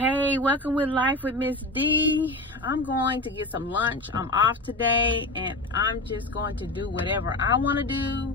Hey, welcome with Life with Miss Dee. I'm going to get some lunch. I'm off today and I'm just going to do whatever I want to do,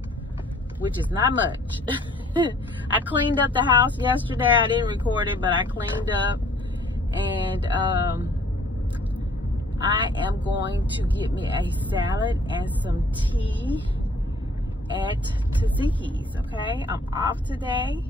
which is not much. I cleaned up the house yesterday. I didn't record it, but I cleaned up and um, I am going to get me a salad and some tea at Taziki's, okay? I'm off today.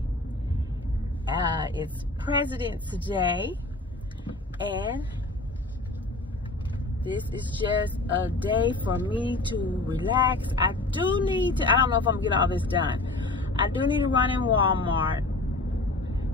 Uh, it's President's Day, and this is just a day for me to relax. I do need to, I don't know if I'm gonna get all this done. I do need to run in Walmart,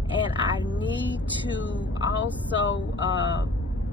and I need to also uh,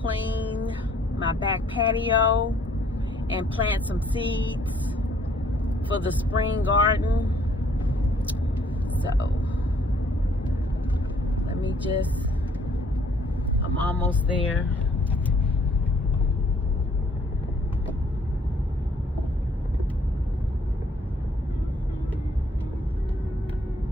clean my back patio and plant some seeds for the spring garden. So, me just, I'm almost there.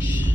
Some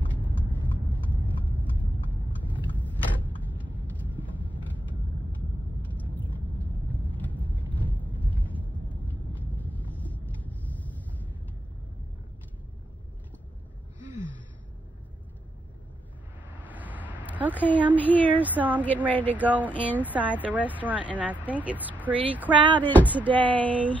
Okay, I'm here, so I'm getting ready to go inside the restaurant, and I think it's pretty crowded today.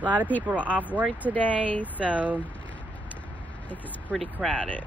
A lot of people are off work today, so I think it's pretty crowded.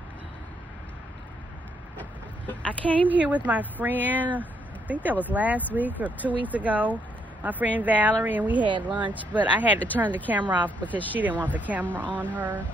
I came here with my friend, I think that was last week or two weeks ago, my friend Valerie, and we had lunch, but I had to turn the camera off because she didn't want the camera on her.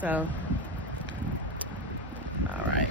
So, all right.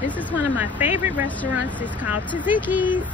This is one of my favorite restaurants. It's called Taziki's.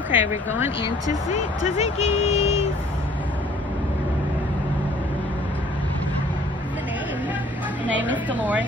Okay, we're going into Taziki's. The name is Dolores.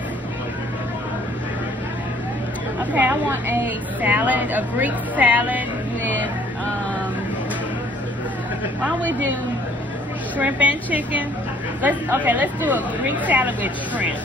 Okay, I want a salad, a Greek salad with, um, why don't we do shrimp and chicken? Let's, okay, let's do a Greek salad with shrimp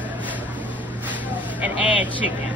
and add chicken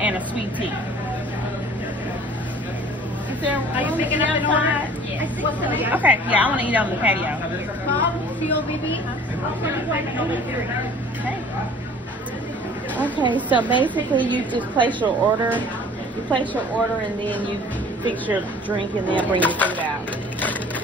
and a sweet tea. Is there Are you room picking up an outside? order? I. Okay, yeah, I want to eat on the patio. Okay. Okay, so basically you just place your order. You place your order and then you fix your drink and then bring the food out.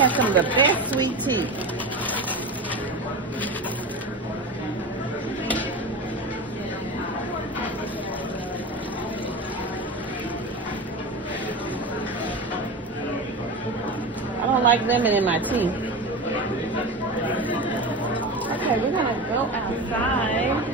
Have some of the best sweet tea. I don't like lemon in my tea. Okay, we're gonna go outside.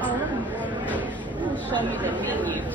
Oh, let me show you the menu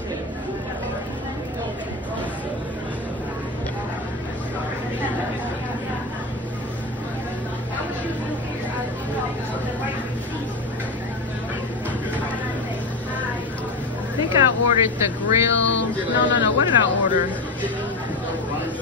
ordered the grill. No, no, no. What did I order?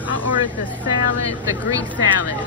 I ordered the salad, the Greek salad.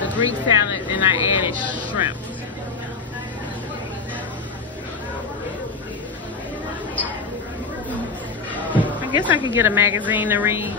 The Greek salad, and I added shrimp. I guess I could get a magazine to read.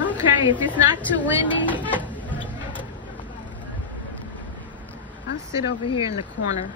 Okay, if it's not too windy, sit over here in the corner.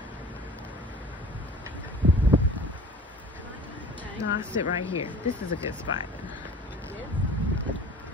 No, I'll sit right here. This is a good spot.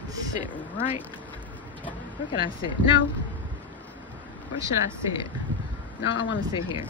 Sit right. Where can I sit? No. Where should I sit? No, I want to sit here.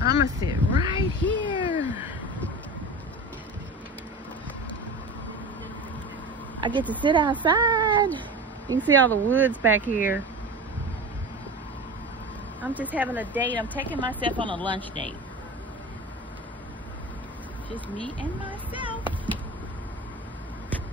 I'm going to sit right here. I get to sit outside. You can see all the woods back here. I'm just having a date. I'm taking myself on a lunch date. Just me and myself.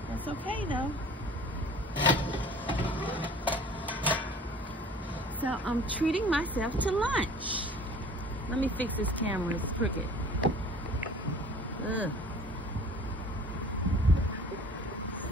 That's okay though. So I'm treating myself to lunch. Let me fix this camera. It's crooked. Ugh.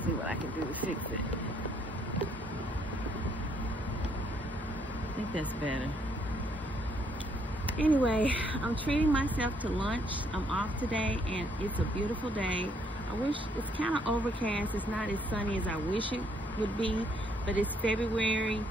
see what I can do to fix it. I think that's better. Anyway, I'm treating myself to lunch. I'm off today and it's a beautiful day. I wish it's kind of overcast. It's not as sunny as I wish it would be, but it's February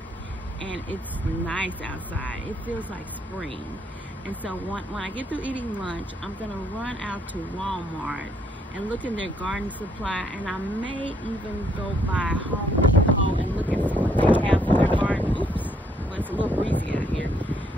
and it's nice outside. It feels like spring. And so when, I get through eating lunch, I'm gonna run out to Walmart and look in their garden supply and I may even go by Home Depot and look see what they have in their garden. Oops, well it's a little breezy out here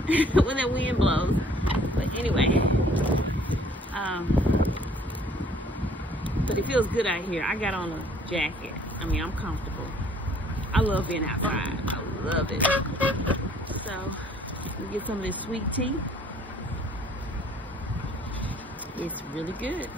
when that wind blows. But anyway, um, but it feels good out here. I got on a jacket. I mean, I'm comfortable. I love being outside. I love it. So, we get some of this sweet tea. It's really good.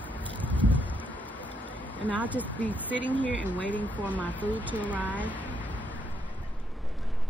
And I'll just be sitting here and waiting for my food to arrive.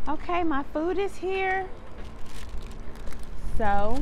Okay, my food is here. So,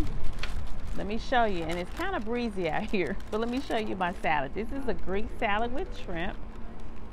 let me show you. And it's kind of breezy out here, but let me show you my salad. This is a Greek salad with shrimp.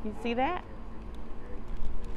You see that?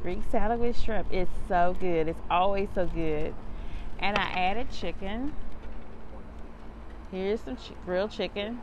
Greek salad with shrimp. It's so good. It's always so good. And I added chicken. Here's some ch grilled chicken.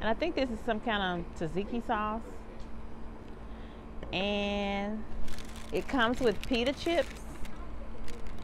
And I think this is some kind of tzatziki sauce. And it comes with pita chips.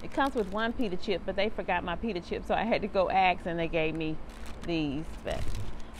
It comes with one pita chip, but they forgot my pita chip, so I had to go ask and they gave me these. But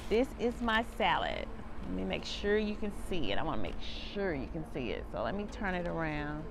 this is my salad. Let me make sure you can see it. I want to make sure you can see it. So let me turn it around.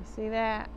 You see that?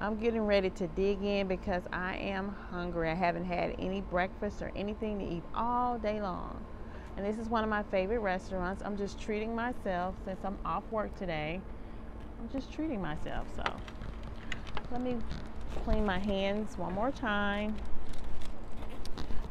I'm getting ready to dig in because I am hungry. I haven't had any breakfast or anything to eat all day long. And this is one of my favorite restaurants. I'm just treating myself since I'm off work today. I'm just treating myself. So let me clean my hands one more time.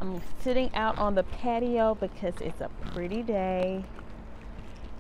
I'm sitting out on the patio because it's a pretty day.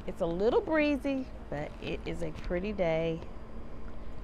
It's a little breezy, but it is a pretty day.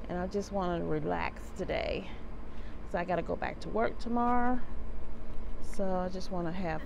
And I just want to relax today. So I got to go back to work tomorrow. So I just want to have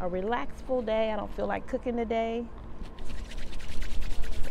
a relaxful day. I don't feel like cooking today.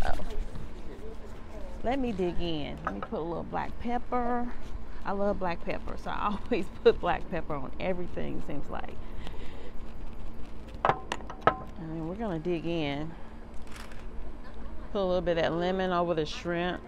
So let me dig in. Let me put a little black pepper. I love black pepper, so I always put black pepper on everything, seems like. And we're gonna dig in. Put a little bit of that lemon over the shrimp.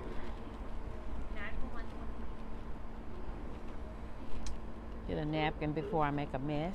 Get a napkin before I make a mess.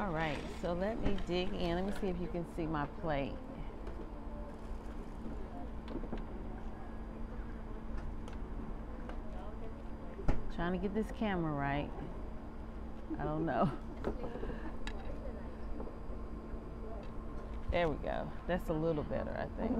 All right, let me dig in. Let me see if you can see my plate. Trying to get this camera right. I don't know. There we go. That's a little better, I think.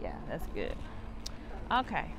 Yeah, that's good. Okay.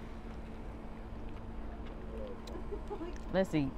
Let's eat.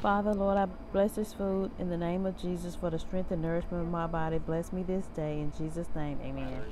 Father, Lord, I bless this food in the name of Jesus for the strength and nourishment of my body. Bless me this day. In Jesus' name, amen.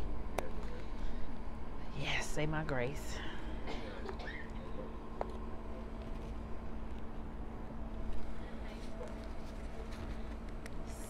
Yes, say my grace.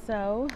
So,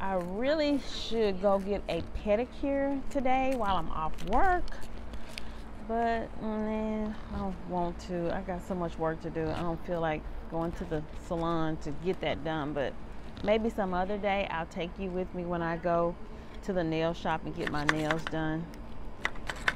I really should go get a pedicure today while I'm off work. But man, I don't want to. I got so much work to do. I don't feel like going to the salon to get that done. But maybe some other day I'll take you with me when I go to the nail shop and get my nails done.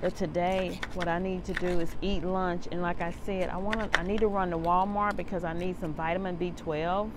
But today, what I need to do is eat lunch. And like I said, I want to. I need to run to Walmart because I need some vitamin B12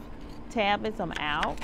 tablets. I'm out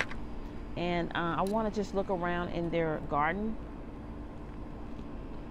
and uh, I want to just look around in their garden,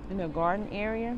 in their garden area,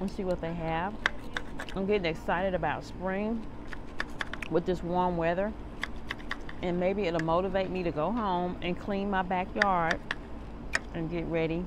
and see what they have. I'm getting excited about spring with this warm weather, and maybe it'll motivate me to go home and clean my backyard and get ready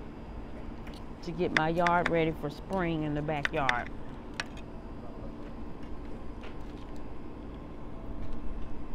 to get my yard ready for spring in the backyard.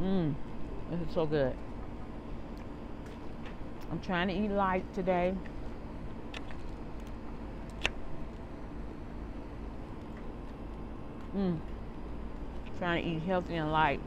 Mmm, this is so good. I'm trying to eat light today. Mm. Trying to eat healthy and light.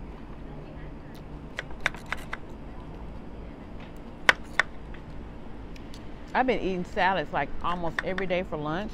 I've been eating salads like almost every day for lunch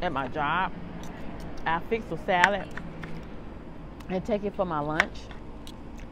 at my job. I fix a salad and take it for my lunch.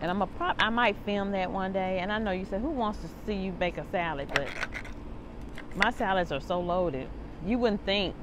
And I'm a prop. I might film that one day. And I know you said, who wants to see you bake a salad? But my salads are so loaded. You wouldn't think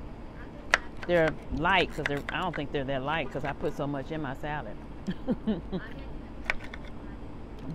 they're light because I don't think they're that light because I put so much in my salad.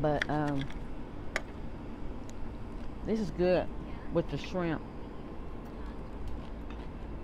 but um, this is good with the shrimp.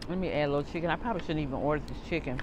Let me add a little chicken. I probably shouldn't even order this chicken.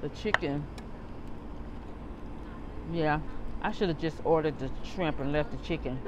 the chicken. Yeah, I should have just ordered the shrimp and left the chicken.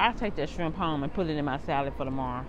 I'll take that shrimp home and put it in my salad for tomorrow.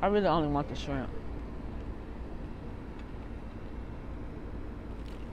I really only want the shrimp.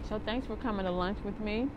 So thanks for coming to lunch with me.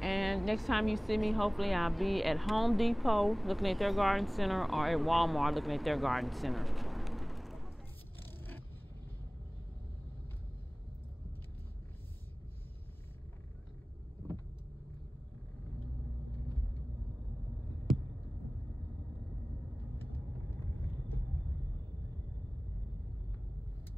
And next time you see me, hopefully I'll be at Home Depot looking at their garden center or at Walmart looking at their garden center.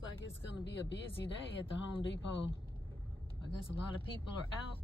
Looks like it's going to be a busy day at the Home Depot. I guess a lot of people are out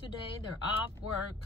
today. They're off work.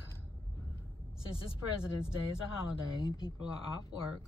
Since it's President's Day, it's a holiday, and people are off work.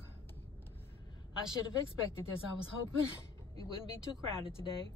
I should have expected this. I was hoping it wouldn't be too crowded today.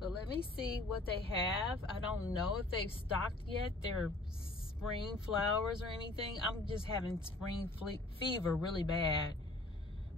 But let me see what they have. I don't know if they've stocked yet their spring flowers or anything. I'm just having spring fever really bad.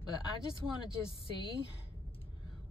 But I just want to just see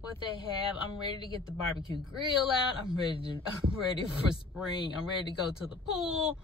what they have. I'm ready to get the barbecue grill out. I'm ready to, I'm ready for spring. I'm ready to go to the pool.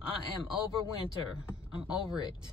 I am over winter. I'm over it.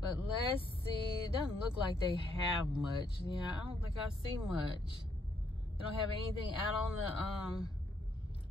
But let's see. It doesn't look like they have much. Yeah, I don't think I see much. They don't have anything out on the um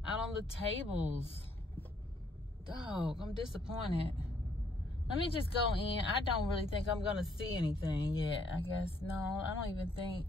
out on the tables. Dog, I'm disappointed. Let me just go in. I don't really think I'm to see anything yet. I guess, no, I don't even think,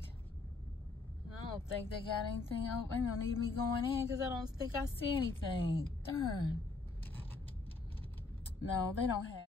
I don't think they got anything open. They don't need me going in because I don't think I see anything. Darn. No, they don't have.